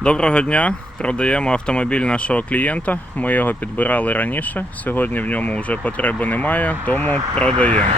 Доброго дня! Продаємо автомобіль нашого клієнта. Ми його підбирали раніше. Сьогодні в ньому вже потреби немає, тому продаємо.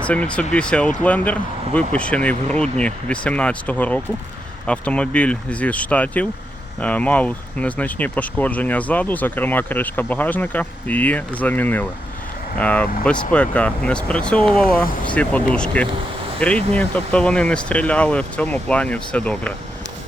Це Mitsubishi Outlander, випущений в грудні 2018 року. Автомобіль зі штатів. Е, Мав незначні пошкодження ззаду, зокрема кришка багажника, її замінили. Е, Безпека не спрацьовувала, всі подушки рідні, тобто вони не стріляли. В цьому плані все добре.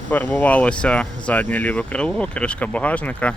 Фарбувалося заднє ліве крило, кришка багажника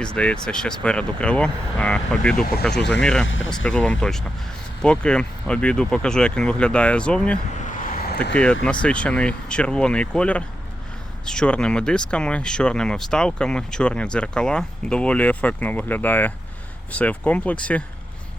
і, здається, ще спереду крило. Е, Обійду покажу заміри, розкажу вам точно. Поки обійду покажу, як він виглядає ззовні. Такий от насичений червоний колір з чорними дисками, з чорними вставками, чорні дзеркала. Доволі ефектно виглядає все в комплексі.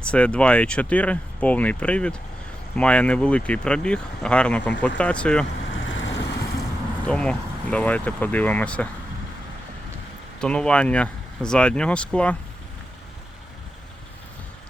Це 2,4, повний привід, має невеликий пробіг, гарну комплектацію. Тому давайте подивимося. Тонування заднього скла.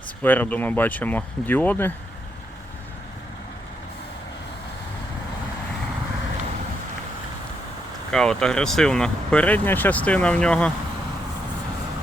Спереду ми бачимо діоди. Така от агресивна передня частина в нього.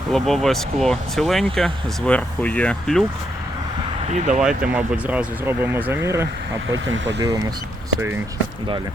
Лобове скло ціленьке, зверху є люк. І давайте, мабуть, зразу зробимо заміри, а потім подивимось все інше далі.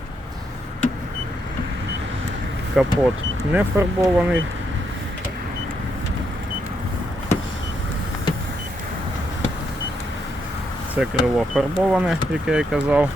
Капот не фарбований. Це крило фарбоване, як я і казав,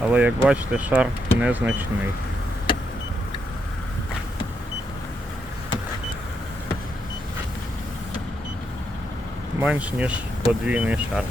але як бачите, шар незначний. Менш ніж подвійний шар.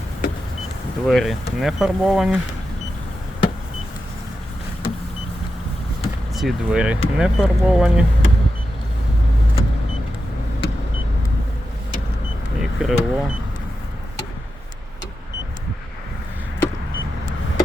Двері не фарбовані. Ці двері не фарбовані. І крило.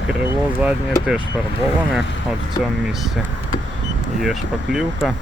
Крило заднє теж фарбоване, от в цьому місці є шпаклівка,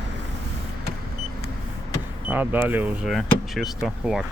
а далі вже чисто лак.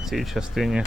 В цій частині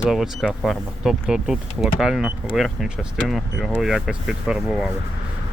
заводська фарба. Тобто тут локально верхню частину його якось підфарбували.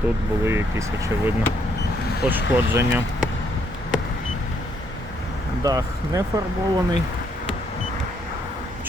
Тут були якісь очевидно пошкодження. Дах не фарбований.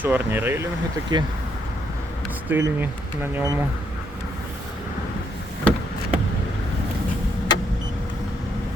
Чорні рейлінги такі стильні на ньому.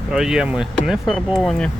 Проєми не фарбовані.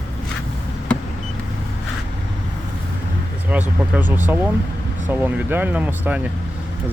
Зразу покажу салон. Салон в ідеальному стані,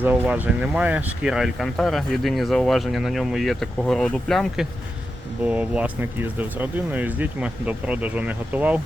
зауважень немає. Шкіра Алькантара. Єдині зауваження на ньому є такого роду плямки, бо власник їздив з родиною, з дітьми, до продажу не готував.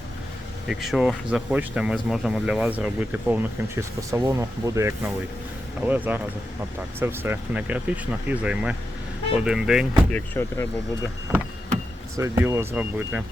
Якщо захочете, ми зможемо для вас зробити повну хімчистку салону, буде як новий. Але зараз отак. Це все не критично і займе один день, якщо треба буде це діло зробити.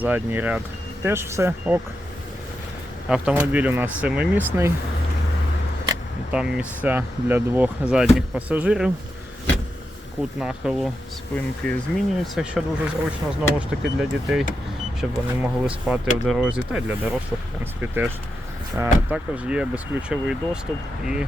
Задній ряд теж все ок. Автомобіль у нас семимісний. Там місця для двох задніх пасажирів. Кут нахилу спинки змінюється, що дуже зручно знову ж таки для дітей, щоб вони могли спати в дорозі, та й для дорослих, в принципі, теж. А, Також є безключовий доступ і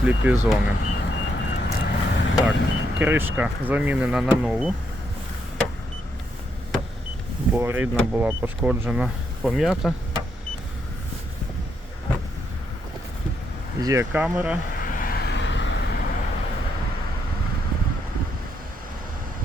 сліпі зони. Так, кришка замінена на нову, бо рідна була пошкоджена пом'ята. Є камера.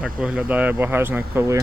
Так виглядає багажник, коли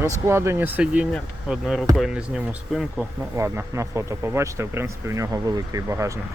розкладені сидіння. Одною рукою не зніму спинку. Ну ладно, на фото побачите, в принципі в нього великий багажник.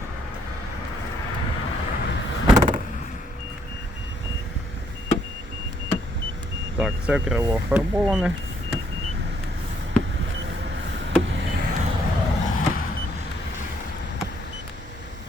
Так, це крило фарбоване.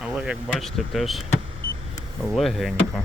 Але як бачите теж легенько.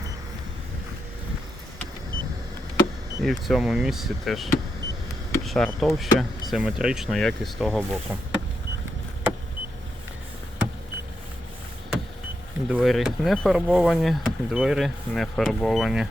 І в цьому місці теж шар товще, симетрично, як і з того боку. Двері не фарбовані, двері не фарбовані.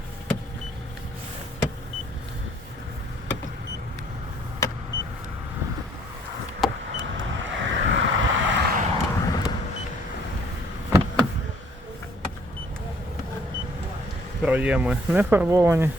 Проєми не фарбовані.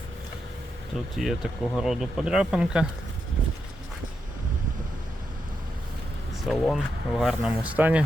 Тут є такого роду подряпинка. Салон в гарному стані.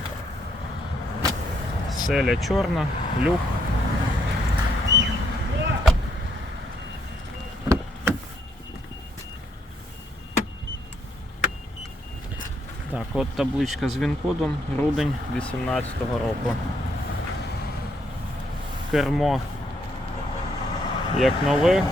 Селя чорна, люк. Так, от табличка з він-кодом, грудень 18-го року. Кермо як нове,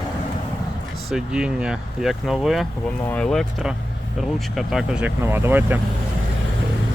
сидіння як нове, воно електро, ручка також як нова. Давайте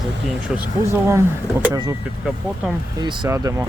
закінчу з кузовом, покажу під капотом і сядемо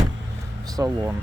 в салон.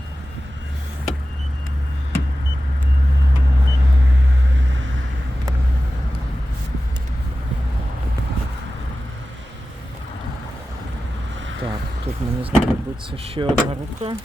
Так, тут мені знадобиться ще одна рука.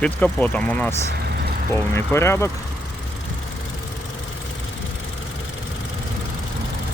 Під капотом у нас повний порядок.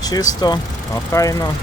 Чисто, охайно.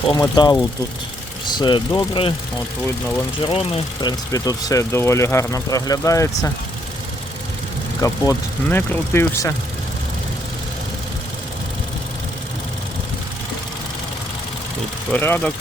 По металу тут все добре, от видно лонжерони, в принципі тут все доволі гарно проглядається. Капот не крутився. Тут порядок.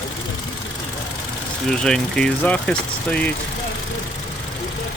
Свіженький захист стоїть.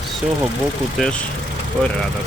З цього боку теж порядок.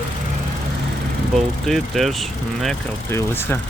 Болти теж не крутилися.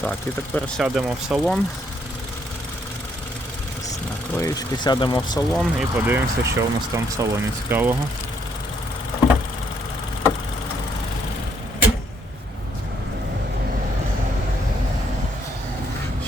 Так, і тепер сядемо в салон. Наклеїчки сядемо в салон і подивимося, що у нас там в салоні цікавого.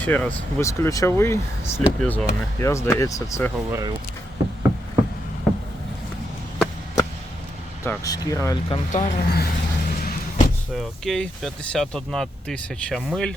Ще раз, безключовий сліпі зони. Я, здається, це говорив. Так, шкіра Алькантара. Все окей, 51 тисяча миль.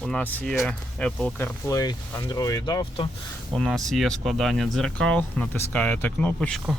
У нас є Apple CarPlay, Android Auto. У нас є складання дзеркал, натискаєте кнопочку,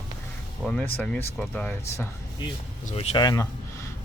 вони самі складаються. І, звичайно,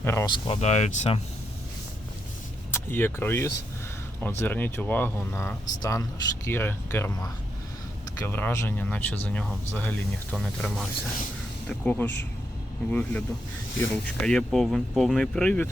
розкладаються. Є круїз. От зверніть увагу на стан шкіри керма. Таке враження, наче за нього взагалі ніхто не тримався. Такого ж вигляду і ручка. Є повний привід,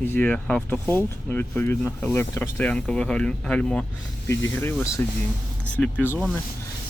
є автохолд, ну, відповідно, електростоянкове галь- гальмо, підігріви сидінь, сліпі зони,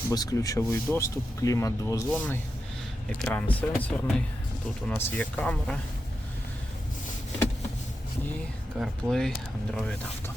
безключовий доступ, клімат двозонний, екран сенсорний. Тут у нас є камера і CarPlay Android Auto.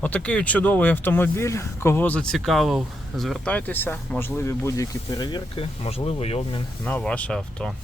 Отакий чудовий автомобіль. Кого зацікавив, звертайтеся, можливі будь-які перевірки, можливий обмін на ваше авто.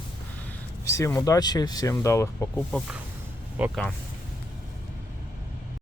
Всім удачі, всім далих покупок. Пока.